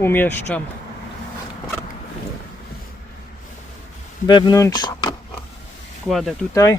umieszczam. Wewnątrz kładę tutaj.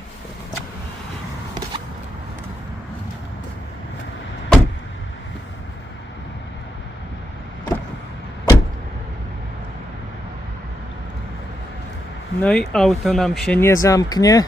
No i auto nam się nie zamknie.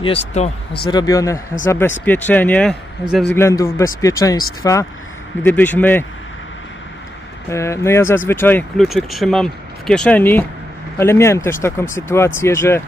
Jest to zrobione zabezpieczenie ze względów bezpieczeństwa. Gdybyśmy, no ja zazwyczaj kluczyk trzymam w kieszeni, ale miałem też taką sytuację, że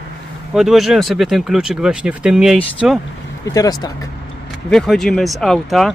odłożyłem sobie ten kluczyk właśnie w tym miejscu. I teraz tak, wychodzimy z auta,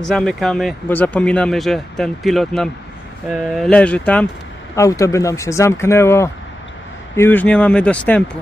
zamykamy, bo zapominamy, że ten pilot nam e, leży tam. Auto by nam się zamknęło i już nie mamy dostępu.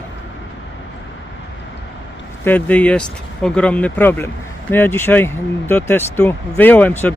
Wtedy jest ogromny problem. No ja dzisiaj do testu wyjąłem sobie